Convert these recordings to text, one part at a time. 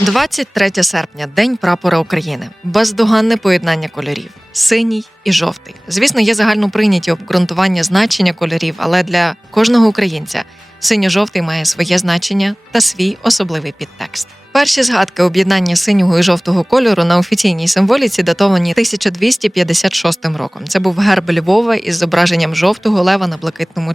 23 серпня, день прапора України. Бездоганне поєднання кольорів синій і жовтий. Звісно, є загально прийняті обґрунтування значення кольорів, але для кожного українця синьо-жовтий має своє значення та свій особливий підтекст. Перші згадки об'єднання синього і жовтого кольору на офіційній символіці датовані 1256 роком. Це був герб Львова із зображенням жовтого лева на блакитному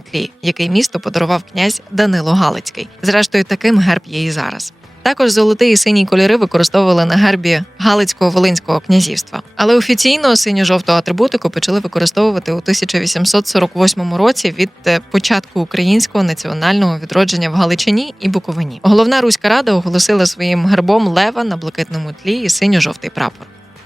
тлі, який місто подарував князь Данило Галицький. Зрештою, таким герб є і зараз. Також золотий і синій кольори використовували на гербі Галицького Волинського князівства. Але офіційно синьо-жовту атрибутику почали використовувати у 1848 році від е, початку українського національного відродження в Галичині і Буковині. Головна руська рада оголосила своїм гербом лева на блакитному тлі і синьо-жовтий прапор.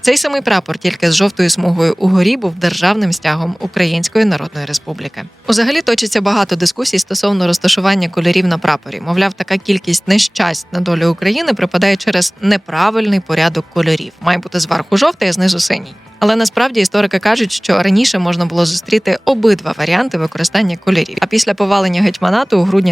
Цей самий прапор, тільки з жовтою смугою угорі, був державним стягом Української Народної Республіки. Узагалі точиться багато дискусій стосовно розташування кольорів на прапорі. Мовляв, така кількість нещасть на долю України припадає через неправильний порядок кольорів. Має бути зверху жовтий, а знизу синій. Але насправді історики кажуть, що раніше можна було зустріти обидва варіанти використання кольорів. А після повалення гетьманату у грудні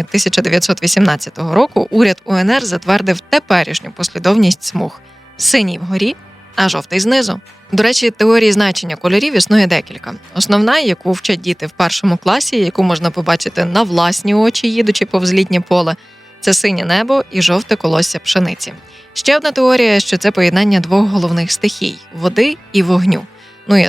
1918 року уряд УНР затвердив теперішню послідовність смуг: синій вгорі, а жовтий знизу. До речі, теорії значення кольорів існує декілька. Основна, яку вчать діти в першому класі, яку можна побачити на власні очі, їдучи повз літнє поле, це синє небо і жовте колосся пшениці. Ще одна теорія, що це поєднання двох головних стихій води і вогню. Ну і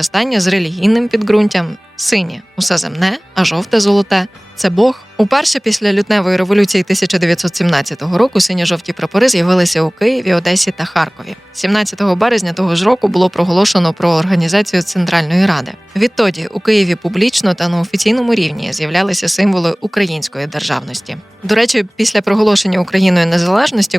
останнє з релігійним підґрунтям синє усе земне, а жовте золоте це Бог. Уперше після лютневої революції 1917 року синьо-жовті прапори з'явилися у Києві, Одесі та Харкові. 17 березня того ж року було проголошено про організацію Центральної Ради. Відтоді у Києві публічно та на офіційному рівні з'являлися символи української державності. До речі, після проголошення Україною незалежності,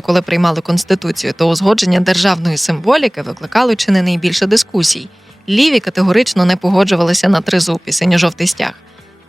коли приймали конституцію, то узгодження державної символіки викликало чи не найбільше дискусій. Ліві категорично не погоджувалися на тризуб і синьо-жовтий стяг.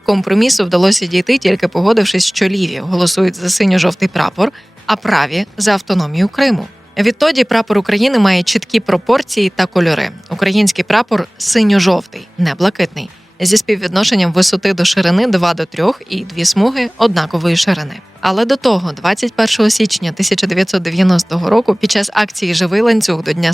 Компромісу вдалося дійти, тільки погодившись, що ліві голосують за синьо-жовтий прапор, а праві за автономію Криму. Відтоді прапор України має чіткі пропорції та кольори. Український прапор синьо-жовтий, не блакитний, зі співвідношенням висоти до ширини 2 до 3 і дві смуги однакової ширини. Але до того, 21 січня 1990 року, під час акції Живий ланцюг до Дня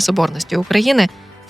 Соборності України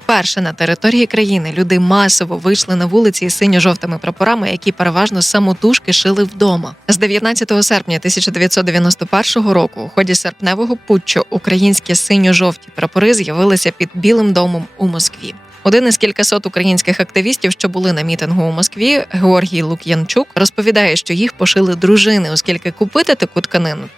Вперше на території країни люди масово вийшли на вулиці із синьо-жовтими прапорами, які переважно самотужки шили вдома. З 19 серпня 1991 року, у ході серпневого путчу, українські синьо-жовті прапори з'явилися під Білим домом у Москві. Один із кількасот українських активістів, що були на мітингу у Москві, Георгій Лук'янчук, розповідає, що їх пошили дружини, оскільки купити таку тканину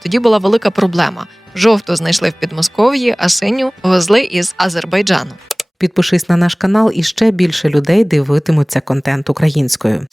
тоді була велика проблема. Жовту знайшли в Підмосков'ї, а синю везли із Азербайджану. Підпишись на наш канал, і ще більше людей дивитимуться контент українською.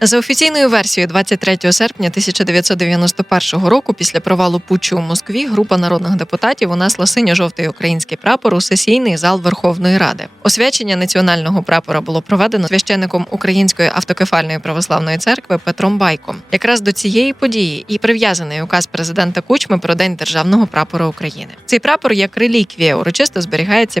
За офіційною версією, 23 серпня 1991 року, після провалу путчу у Москві, група народних депутатів унесла синьо-жовтий український прапор у сесійний зал Верховної Ради. Освячення національного прапора було проведено священником Української автокефальної православної церкви Петром Байком. Якраз до цієї події і прив'язаний указ президента Кучми про день державного прапора України. Цей прапор як реліквія урочисто зберігається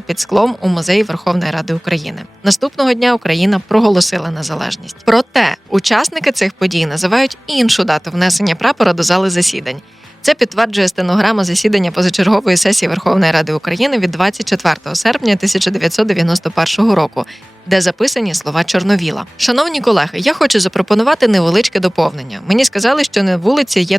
під склом у музеї Верховної Ради України. Наступного дня Україна проголосила незалежність. Проте учасники цих подій називають іншу дату внесення прапора до зали засідань. Це підтверджує стенограма засідання позачергової сесії Верховної Ради України від 24 серпня 1991 року, де записані слова Чорновіла. Шановні колеги, я хочу запропонувати невеличке доповнення. Мені сказали, що на вулиці є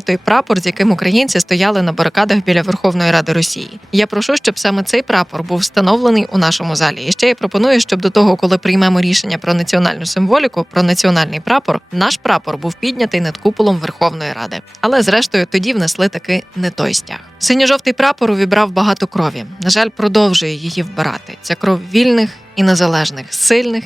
той прапор, з яким українці стояли на барикадах біля Верховної Ради Росії. Я прошу, щоб саме цей прапор був встановлений у нашому залі. І ще я пропоную, щоб до того, коли приймемо рішення про національну символіку, про національний прапор, наш прапор був піднятий над куполом Верховної Ради. Але зрештою тоді внесли таки не той стяг. Синьо-жовтий прапор увібрав багато крові. На жаль, продовжує її вбирати. Ця кров вільних і незалежних, сильних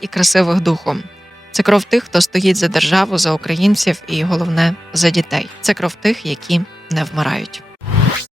і красивих духом. Це кров тих, хто стоїть за державу, за українців і головне за дітей. Це кров тих, які не вмирають.